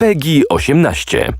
PEGI 18.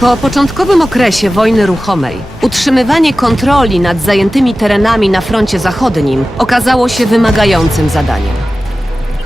Po początkowym okresie wojny ruchomej utrzymywanie kontroli nad zajętymi terenami na froncie zachodnim okazało się wymagającym zadaniem.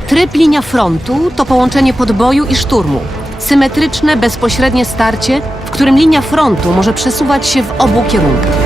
Tryb linia frontu to połączenie podboju i szturmu. Symetryczne, bezpośrednie starcie, w którym linia frontu może przesuwać się w obu kierunkach.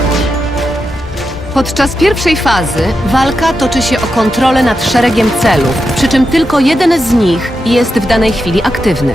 Podczas pierwszej fazy walka toczy się o kontrolę nad szeregiem celów, przy czym tylko jeden z nich jest w danej chwili aktywny.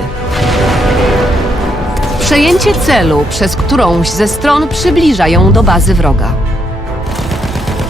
Przejęcie celu przez którąś ze stron przybliża ją do bazy wroga.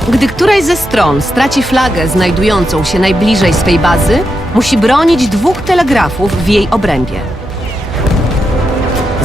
Gdy któraś ze stron straci flagę znajdującą się najbliżej swej bazy, musi bronić dwóch telegrafów w jej obrębie.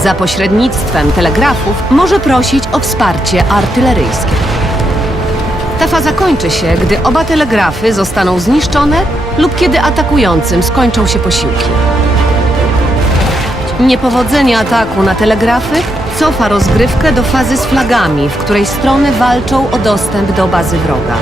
Za pośrednictwem telegrafów może prosić o wsparcie artyleryjskie. Ta faza kończy się, gdy oba telegrafy zostaną zniszczone lub kiedy atakującym skończą się posiłki. Niepowodzenie ataku na telegrafy cofa rozgrywkę do fazy z flagami, w której strony walczą o dostęp do bazy wroga.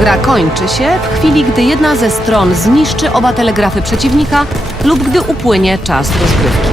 Gra kończy się w chwili, gdy jedna ze stron zniszczy oba telegrafy przeciwnika lub gdy upłynie czas rozgrywki.